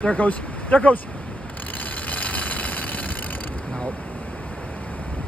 There goes. There goes. No.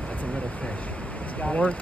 That's a little fish. Four.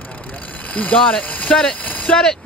He got it. Set it. Set it.